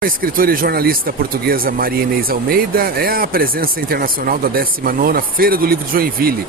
A escritora e jornalista portuguesa Maria Inês Almeida é a presença internacional da 19ª Feira do Livro de Joinville.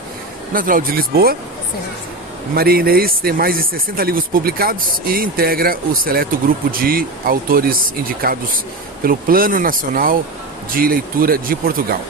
Natural de Lisboa, Certo. Maria Inês tem mais de 60 livros publicados e integra o seleto grupo de autores indicados pelo Plano Nacional de Leitura de Portugal.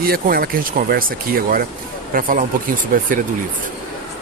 E é com ela que a gente conversa aqui agora para falar um pouquinho sobre a Feira do Livro.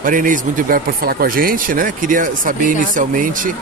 Maria Inês, muito obrigado por falar com a gente, né? Queria saber Obrigada. inicialmente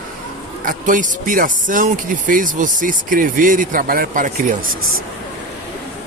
a tua inspiração que te fez você escrever e trabalhar para crianças.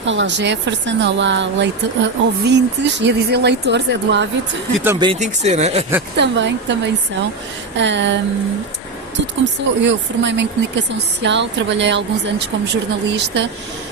Olá Jefferson, olá leito- ah, ouvintes, ia dizer leitores, é do hábito, Que também tem que ser, né? também, também são. Ahm, tudo começou, eu formei-me em comunicação social, trabalhei alguns anos como jornalista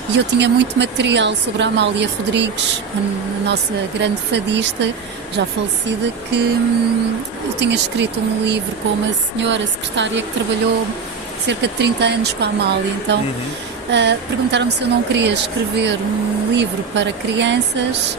e eu tinha muito material sobre a Amália Rodrigues, a nossa grande fadista, já falecida, que hum, eu tinha escrito um livro com uma senhora secretária que trabalhou cerca de 30 anos com a Amália, então ah, perguntaram-me se eu não queria escrever um livro para crianças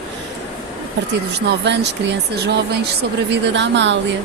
a partir dos 9 anos, crianças jovens, sobre a vida da Amália.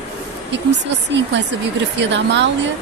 E começou assim, com essa biografia da Amália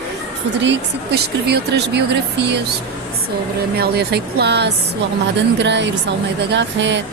Rodrigues, e depois escrevi outras biografias sobre Amélia Rei Colasso, Almada Negreiros, Almeida Garrett,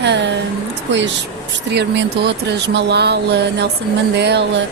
ah, depois, posteriormente, outras, Malala, Nelson Mandela.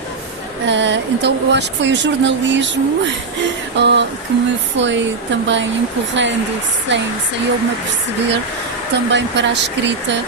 Ah, então, eu acho que foi o jornalismo oh, que me foi também empurrando, sem, sem eu me aperceber, também para a escrita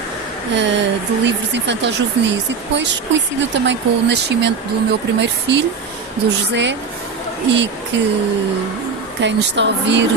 eh, de livros infantil-juvenis e depois coincidiu também com o nascimento do meu primeiro filho, do José, e que quem nos está a ouvir,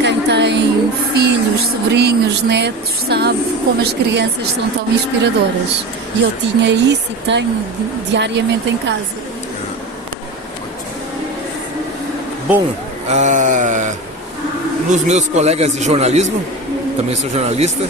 quem tem filhos, sobrinhos, netos, sabe como as crianças são tão inspiradoras. E eu tinha isso e tenho di- diariamente em casa. Bom, ah, nos meus colegas de jornalismo, também sou jornalista,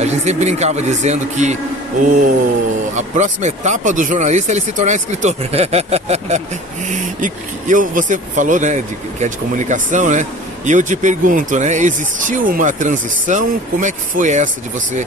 a gente sempre brincava dizendo que o, a próxima etapa do jornalista é ele se tornar escritor. e eu, você falou né, de, que é de comunicação, né? E eu te pergunto, né? Existiu uma transição? Como é que foi essa de você?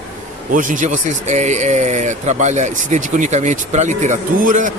Hoje em dia você é, é, trabalha, se dedica unicamente para a literatura,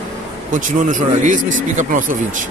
continua no jornalismo? Explica para o nosso ouvinte.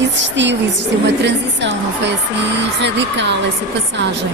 Existiu, existiu uma transição, não foi assim radical essa passagem.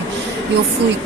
Eu fui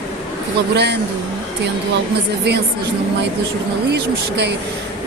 colaborando, tendo algumas avanças no meio do jornalismo, cheguei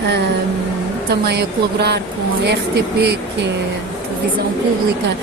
ahm, também a colaborar com a RTP, que é a televisão pública,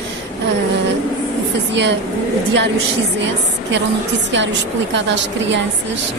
eu fazia o Diário XS, que era um noticiário explicado às crianças,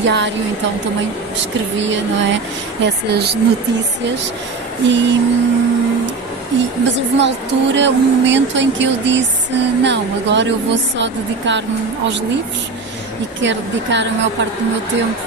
diário, então também escrevia, não é, essas notícias. E e- mas houve uma altura, um momento em que eu disse: não, agora eu vou só dedicar-me aos livros e quero dedicar a maior parte do meu tempo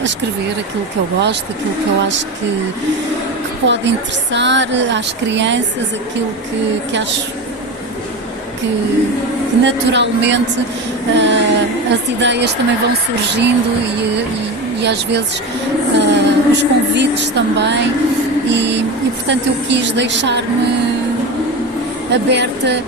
a escrever aquilo que eu gosto, aquilo que eu acho que, que pode interessar às crianças, aquilo que, que acho que, que naturalmente ah, as ideias também vão surgindo e, e- e às vezes ah, os convites também e, e, portanto eu quis deixar-me aberta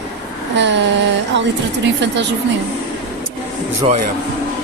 ah, à literatura infantil juvenil. Joia.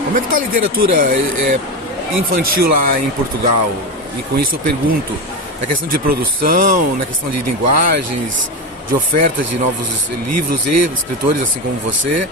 Como é que está a literatura é, infantil lá em Portugal? E com isso eu pergunto, na questão de produção, na questão de linguagens, de ofertas de novos livros e escritores assim como você,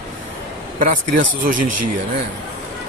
para as crianças hoje em dia, né?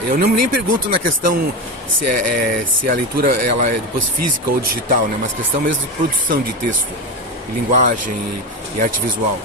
Eu não nem pergunto na questão se, é, é, se a leitura ela é depois física ou digital, né? Mas questão mesmo de produção de texto, linguagem e, e arte visual.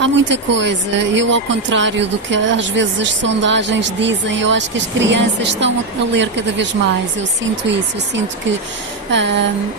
Há muita coisa. Eu, ao contrário do que às vezes as sondagens dizem, eu acho que as crianças estão a ler cada vez mais. Eu sinto isso. Eu sinto que,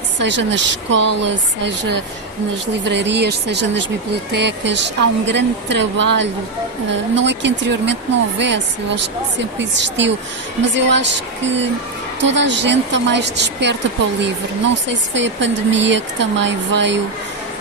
seja na escola, seja nas livrarias, seja nas bibliotecas, há um grande trabalho. Ah, não é que anteriormente não houvesse, eu acho que sempre existiu, mas eu acho que toda a gente está mais desperta para o livro. Não sei se foi a pandemia que também veio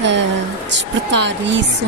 uh, despertar isso,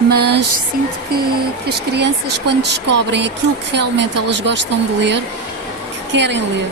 mas sinto que, que as crianças, quando descobrem aquilo que realmente elas gostam de ler, que querem ler.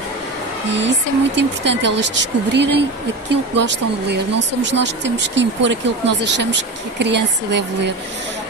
E isso é muito importante, elas descobrirem aquilo que gostam de ler. Não somos nós que temos que impor aquilo que nós achamos que a criança deve ler.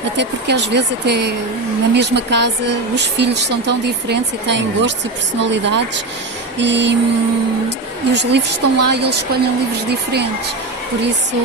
Até porque às vezes até na mesma casa os filhos são tão diferentes e têm gostos e personalidades e, hum, e os livros estão lá e eles escolhem livros diferentes. Por isso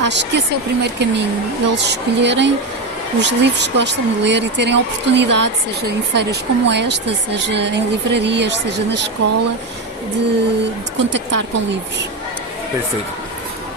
acho que esse é o primeiro caminho, eles escolherem os livros que gostam de ler e terem a oportunidade, seja em feiras como esta, seja em livrarias, seja na escola, de, de contactar com livros. Perfeito.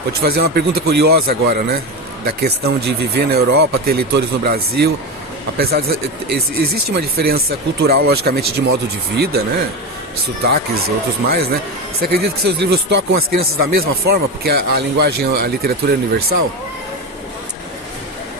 Vou te fazer uma pergunta curiosa agora, né? Da questão de viver na Europa, ter leitores no Brasil. Apesar de existe uma diferença cultural, logicamente, de modo de vida, né? sotaques outros mais, né? Você acredita que seus livros tocam as crianças da mesma forma? Porque a, a linguagem, a literatura é universal?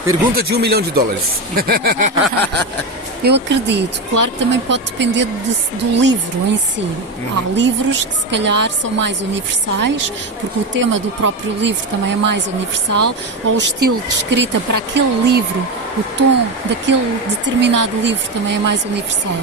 Pergunta de um milhão de dólares. Eu acredito, claro que também pode depender de, do livro em si. Uhum. Há livros que se calhar são mais universais, porque o tema do próprio livro também é mais universal, ou o estilo de escrita para aquele livro, o tom daquele determinado livro também é mais universal.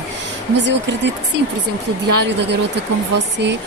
Mas eu acredito que sim, por exemplo, o Diário da Garota como Você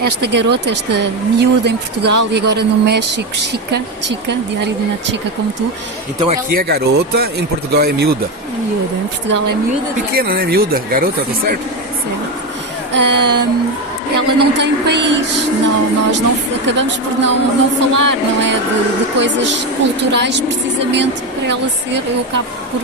esta garota, esta miúda em Portugal e agora no México, Chica, Chica, diário de uma Chica como tu. Então aqui ela... é garota, em Portugal é miúda. É miúda, em Portugal é miúda. Pequena, né? Miúda, garota, tá certo? Certo. Um, ela não tem país, não, nós não acabamos por não, não falar, não é? De, de coisas culturais precisamente para ela ser, eu acabo por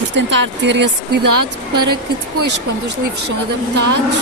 por tentar ter esse cuidado para que depois, quando os livros são adaptados,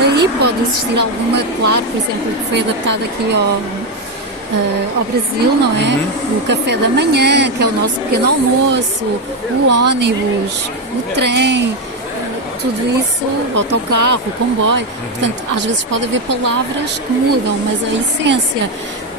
aí pode existir alguma, claro, por exemplo, que foi adaptado aqui ao, uh, ao Brasil, não é? Uhum. O café da manhã, que é o nosso pequeno almoço, o ônibus, o trem, tudo isso, o autocarro, o comboio. Uhum. Portanto, às vezes pode haver palavras que mudam, mas a essência,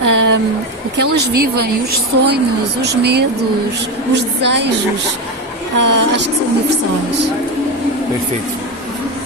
um, o que elas vivem, os sonhos, os medos, os desejos, uh, acho que são universais. Perfeito.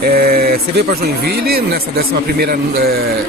É, você veio para Joinville nessa 11 primeira, é,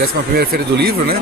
11 primeira Feira do Livro, né?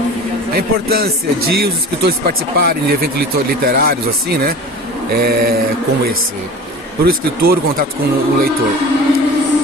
A importância de os escritores participarem de eventos literários assim, né? É, como esse. Para o escritor, o contato com o leitor.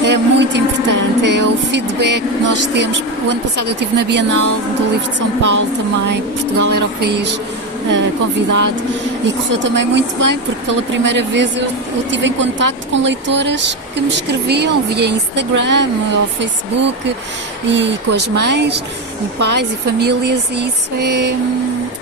É muito importante, é o feedback que nós temos. O ano passado eu estive na Bienal do Livro de São Paulo também. Portugal era o país uh, convidado e correu também muito bem, porque pela primeira vez eu, eu tive em contacto com leitoras que me escreviam via Instagram ou Facebook e com as mães e pais e famílias e isso é,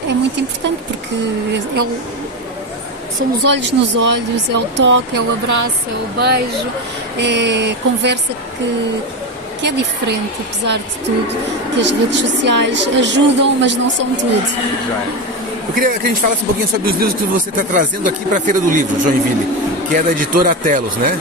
é muito importante porque é o, são os olhos nos olhos, é o toque, é o abraço, é o beijo, é conversa que, que é diferente, apesar de tudo, que as redes sociais ajudam, mas não são tudo. Eu queria que a gente falasse um pouquinho sobre os livros que você está trazendo aqui para a Feira do Livro, Joinville, que é da editora Telos, né?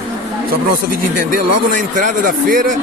Só para o nosso vídeo entender, logo na entrada da feira,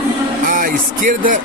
à esquerda,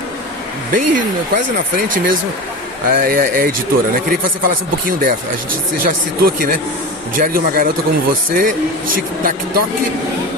bem quase na frente mesmo, é, é, é a editora, né? Queria que você falasse um pouquinho dela. A gente você já citou aqui, né? O Diário de uma Garota Como Você, Tic Tac Toc.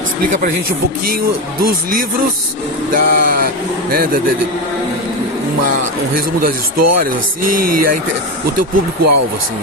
Explica pra gente um pouquinho dos livros, da, né, da, da, uma, um resumo das histórias, assim, e a, o teu público-alvo, assim?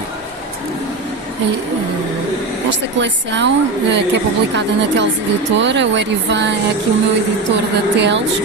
Esta coleção, eh, que é publicada na Teles Editora, o Erivan é aqui o meu editor da Teles,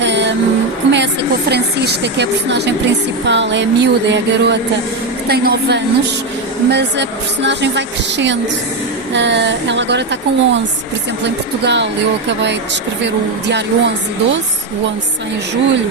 ehm, começa com a Francisca, que é a personagem principal, é a miúda, é a garota, que tem 9 anos, mas a personagem vai crescendo. Uh, ela agora está com 11, por exemplo, em Portugal eu acabei de escrever o diário 11 e 12, o 11 sai em julho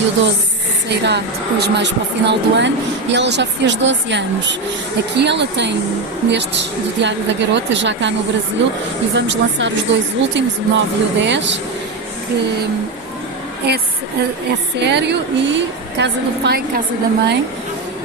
e o 12 sairá depois mais para o final do ano e ela já fez 12 anos. Aqui ela tem nestes do Diário da Garota, já cá no Brasil, e vamos lançar os dois últimos, o 9 e o 10, que é, é sério e Casa do Pai, Casa da Mãe.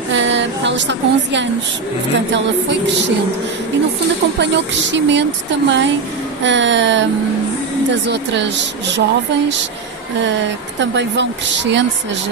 Uh, ela está com 11 anos, uhum. portanto ela foi crescendo e no fundo acompanhou o crescimento também uh, das outras jovens uh, que também vão crescendo, seja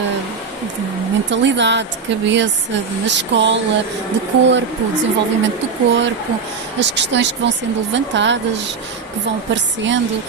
de mentalidade, de cabeça, na escola, de corpo, desenvolvimento do corpo, as questões que vão sendo levantadas, que vão aparecendo,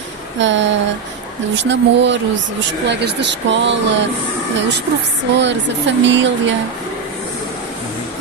os namoros, os colegas da escola, os professores, a família.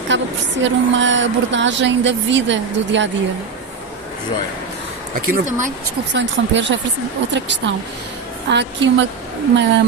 Acaba por ser uma abordagem da vida do dia a dia. Joia. Aqui no... E também, desculpe só interromper, já outra questão há aqui uma, uma,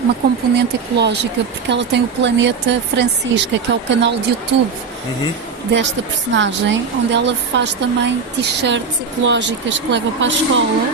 uma, componente ecológica, porque ela tem o Planeta Francisca, que é o canal de YouTube uhum. desta personagem, onde ela faz também t-shirts ecológicas que leva para a escola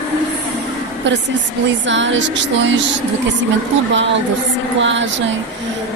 para sensibilizar as questões do aquecimento global, da reciclagem,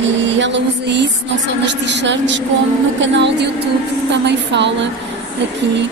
E ela usa isso não só nas t-shirts, como no canal de YouTube, que também fala aqui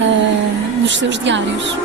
uh, nos seus diários.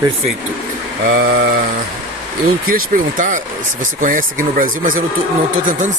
Perfeito. Uh, eu queria te perguntar se você conhece aqui no Brasil, mas eu não estou tentando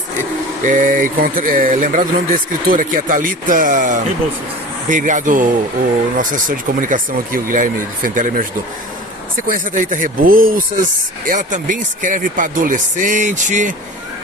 é, é, lembrar do nome da escritora aqui, a Thalita. Obrigado, o, o, nosso assessor de comunicação aqui, o Guilherme de Fentela, me ajudou. Você conhece a Thalita Rebouças? Ela também escreve para adolescente.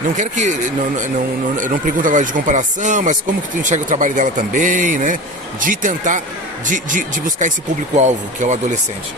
Não quero que. Não, não, não, eu não pergunto agora de comparação, mas como que tu enxerga o trabalho dela também, né? De tentar. De, de, de buscar esse público-alvo, que é o adolescente.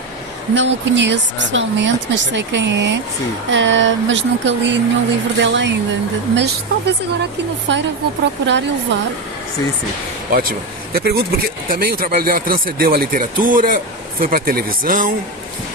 Não o conheço pessoalmente, mas sei quem é. Uh, mas nunca li nenhum livro dela ainda. Mas talvez agora aqui na feira vou procurar e levar. Sim, sim. Ótimo. Até pergunto porque também o trabalho dela transcendeu a literatura, foi para a televisão,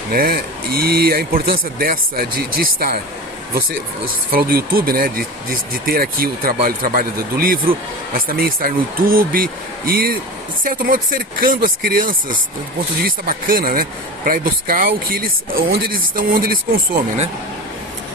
né? E a importância dessa de, de estar você, você, falou do YouTube, né? De, de, de, ter aqui o trabalho, o trabalho do, do, livro, mas também estar no YouTube e, de certo modo, cercando as crianças do ponto de vista bacana, né? Para ir buscar o que eles, onde eles estão, onde eles consomem, né?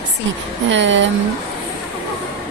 Sim. Um...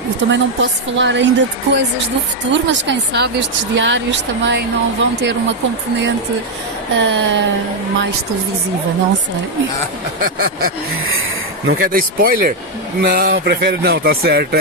Eu também não posso falar ainda de coisas do futuro, mas quem sabe estes diários também não vão ter uma componente uh, mais televisiva, não sei. Não quer dar spoiler? Não, prefere não, tá certo.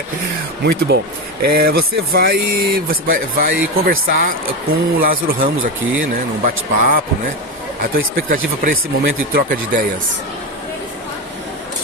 Muito bom. É, você vai, você vai, vai conversar com o Lázaro Ramos aqui, né, num bate-papo, né? A tua expectativa para esse momento de troca de ideias?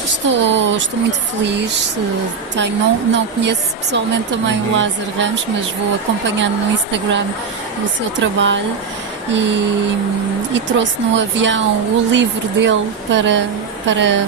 Estou, estou muito feliz. Tenho, não, não conheço pessoalmente também uhum. o Lázaro Ramos, mas vou acompanhando no Instagram o seu trabalho e, e trouxe no avião o livro dele para, para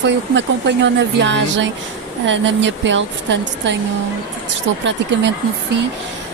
foi o que me acompanhou na viagem uhum. na minha pele, portanto tenho estou praticamente no fim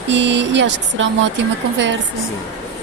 e, e acho que será uma ótima conversa. Sim.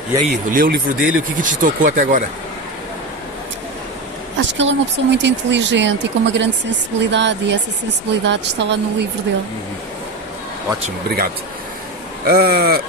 E aí, leu o livro dele, o que, que te tocou até agora? Acho que ele é uma pessoa muito inteligente e com uma grande sensibilidade e essa sensibilidade está lá no livro dele. Uhum. Ótimo, obrigado. Uh,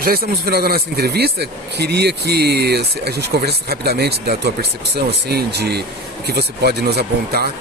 já estamos no final da nossa entrevista. Queria que a gente conversasse rapidamente da tua percepção, assim, de que você pode nos apontar.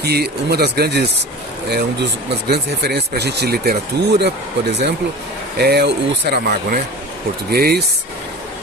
Que uma das grandes, é, um dos, uma das grandes referências para a gente de literatura, por exemplo, é o Saramago, né? Português,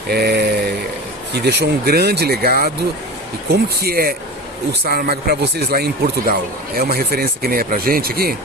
é, que deixou um grande legado. E como que é o Saramago para vocês lá em Portugal? É uma referência que nem é para a gente aqui?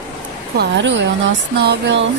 Claro, é o nosso Nobel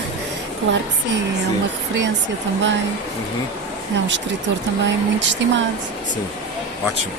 Claro que sim, é sim. uma referência também. Uhum. É um escritor também muito estimado. Sim, ótimo.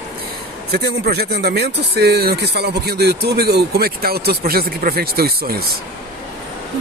Você tem algum projeto em andamento? Você não quis falar um pouquinho do YouTube? Como é que tá os teus projetos aqui para frente, os teus sonhos?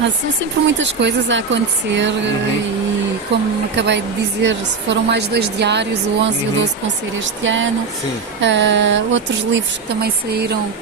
Ah, são sempre muitas coisas a acontecer uhum. e como acabei de dizer, foram mais dois diários, o 11 uhum. e o 12 uhum. vão ser este ano. Uh, outros livros que também saíram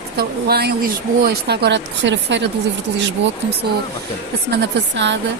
lá em Lisboa, está agora a decorrer a Feira do Livro de Lisboa, que começou okay. a semana passada,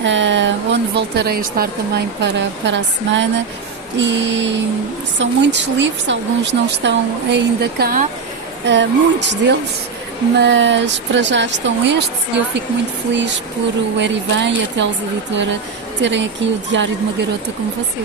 uh, onde voltarei a estar também para, para a semana. E são muitos livros, alguns não estão ainda cá, uh, muitos deles mas para já estão estes e eu fico muito feliz por o Erivan e a Teles Editora terem aqui o Diário de uma Garota como você.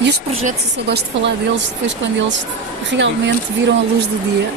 E os projetos, eu só gosto de falar deles depois quando eles realmente viram a luz do dia.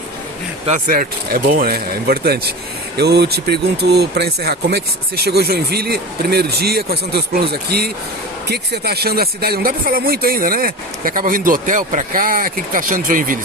Tá certo, é bom, né? É importante. Eu te pergunto para encerrar, como é que você chegou a Joinville, primeiro dia, quais são os teus planos aqui? O que, que você está achando da cidade? Não dá para falar muito ainda, né? Você acaba vindo do hotel para cá, o que, que tá achando de Joinville?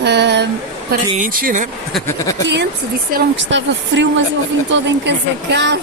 Uh para... Quente, né? Quente, disseram que estava frio, mas eu vim toda encasacada.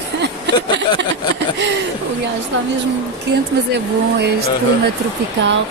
Aliás, está mesmo quente, mas é bom, é este clima tropical.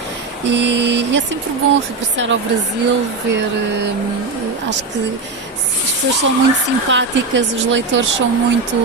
E, e, é sempre bom regressar ao Brasil, ver. Hum, acho que as pessoas são muito simpáticas, os leitores são muito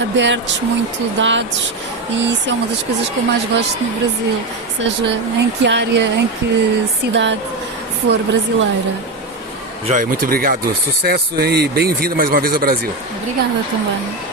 abertos, muito dados, e isso é uma das coisas que eu mais gosto no Brasil, seja em que área, em que cidade for brasileira. Joia, muito obrigado. Sucesso e bem-vinda mais uma vez ao Brasil. Obrigada também.